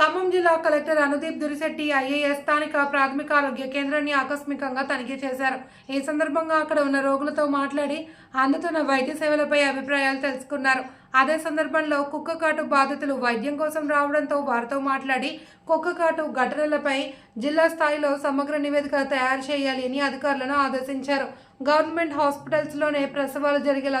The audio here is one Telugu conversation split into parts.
ఖమ్మం జిల్లా కలెక్టర్ అనుదీప్ దురిశెట్టి ఐఏఎస్ స్థానిక ప్రాథమిక ఆరోగ్య కేంద్రాన్ని ఆకస్మికంగా తనిఖీ చేశారు. ఈ సందర్భంగా అక్కడ ఉన్న రోగులతో మాట్లాడి అందుతున్న వైద్య సేవలపై అభిప్రాయాలు తెలుసుకున్నారు. అదే సందర్భంలో కుక్క కాటు బాధితులు వైద్యం కోసం రావడంతో వారితో మాట్లాడి కుక్క కాటు ఘటనలపై జిల్లా స్థాయిలో సమగ్ర నివేదిక తయారు చేయాలి అని అధికారులను ఆదేశించారు. గవర్నమెంట్ హాస్పిటల్స్లోనే ప్రసవాలు జరిగేలా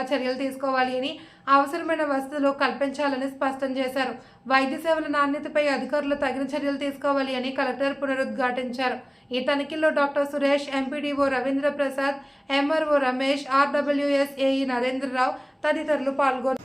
చర్యలు తీసుకోవాలి అని అవసరమైన వసతులు కల్పించాలని స్పష్టం చేశారు. వైద్య సేవల నాణ్యతపై అధికారులు తగిన చర్యలు తీసుకోవాలి అని కలెక్టర్ పునరుద్ఘాటించారు. ఈ తనిఖీల్లో doctor Suresh MPDO Ravindra Prasad MRO Ramesh RWSAE Narendrarao తదితరులు పాల్గొన్నారు.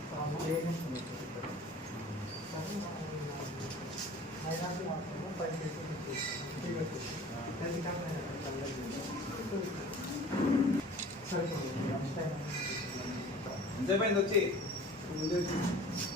ఎంతసేపు వచ్చి?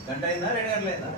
గంట అయిందా రెండు గంటలు అయిందా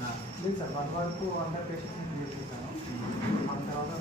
ఆ. లేదు సార్ వన్ వరకు హండ్రెడ్ పేషెంట్స్ చేశాను మన తర్వాత?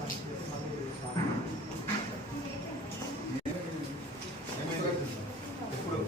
ఎప్పుడు?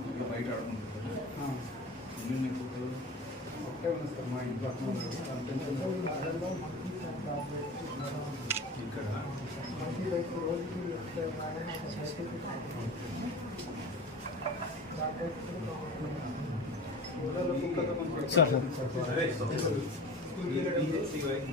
ఇంట్లో బయట కుక్కలు? ఒకటే ఉంది సార్ మా ఇంట్లో sir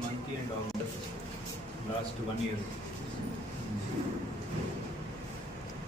monkey and dog last one year,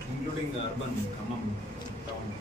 including the urban Khammam town.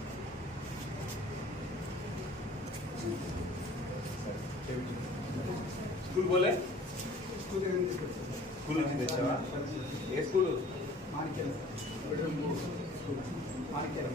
School बोले స్కూల్ నుంచి తెచ్చావా? ఏ స్కూల్?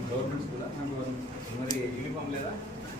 గవర్నమెంట్ స్కూలా? మరి యూనిఫామ్ లేదా?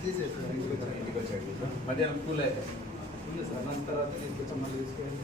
ఇంటికి వచ్చాడు మధ్యాహ్నం స్కూల్. అయితే ఉంది సార్. దాని తర్వాత తీసుకొచ్చాం మళ్ళీ తీసుకెళ్ళి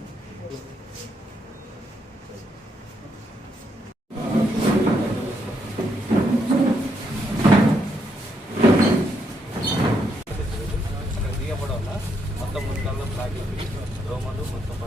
అయిపోయి దోమలు మొత్తం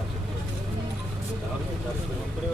ఇప్పుడు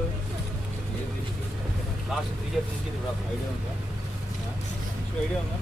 లాస్ట్ త్రీ ఇయర్స్ నుంచి ఐడియా ఉందా? ఐడియా ఉందా?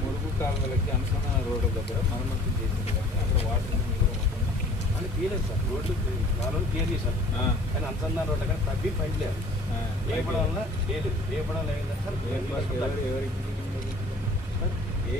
మురుగు కాలువలకి అనుసంధాన రోడ్డు దగ్గర మరమ్మతు చేసింది అక్కడ వాటర్ అని తీయలేదు సార్. రోడ్లు నాలుగు క్లియర్ చేశారు కానీ అనుసంధానం రోడ్డు దగ్గర తగ్గి ఫైన్ లేదు వేయడం వల్ల లేదు. వేయడం లేదు సార్ ఎవరు ఎవరికి ఏ?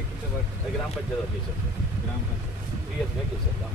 అది గ్రామ పంచాయతీ చేశారు గ్రామ పంచాయతీ త్రీ ఇయర్స్ బ్యాక్ చేశారు గ్రామ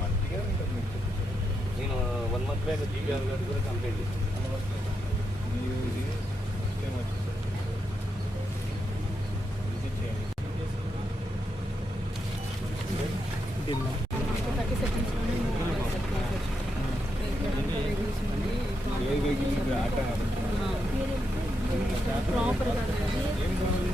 పంచాయతీ నేను వన్ మంత్ బ్యాక్ జీవీఆర్ గారు కూడా కంప్లైంట్ చేశాను మీరు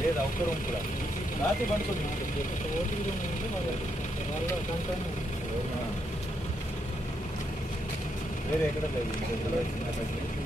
లేదా ఒక్క రూమ్ కూడా రాత్రి పడుకుంది ఓటీ రూమ్ ఉంది మరి వాళ్ళ వేరే ఎక్కడ లేదు ఇక్కడ చిన్న facility.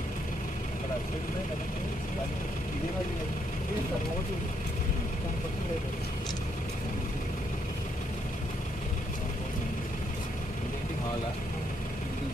అక్కడ facility కదా. ఇదే?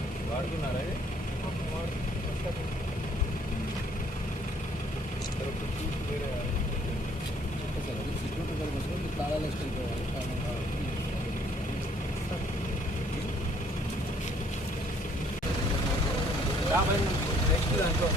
మరి సార్ నెక్స్ట్ దాంట్లో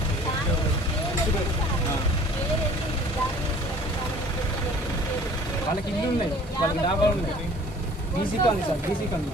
వాళ్ళకి ఇల్లు ఉన్నాయి. వాళ్ళకి డాబా ఉన్నాయి BC colony sir BC colony.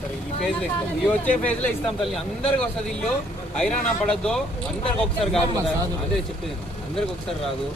సరే ఈ ఫేజ్లో ఇస్తాం. ఈ వచ్చే ఫేజ్లో ఇస్తాం తల్లి. అందరికి వస్తుంది ఇల్లు. హైరాణ పడద్దు. అందరికి ఒకసారి కాదు కదా. అదే చెప్పేది అందరికి ఒకసారి రాదు.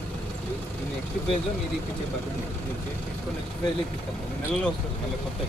ఈ నెక్స్ట్ ఫేజ్లో మీరు ఇప్పించే తీసుకొని నెక్స్ట్ ఫేజ్లో ఇప్పిస్తాం. ఒక నెలలో వస్తుంది. మళ్ళీ కొత్త.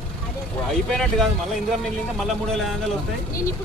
అయిపోయినట్టు కాదు. మళ్ళీ ఇందిరా మిల్లిందా మళ్ళీ మూడు వేల ఐదు వందలు వస్తాయి.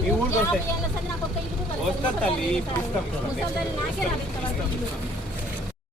ఈ ఊరికి వస్తాయి. వస్తారు తల్లి. ఇప్పుడు ఇస్తాం.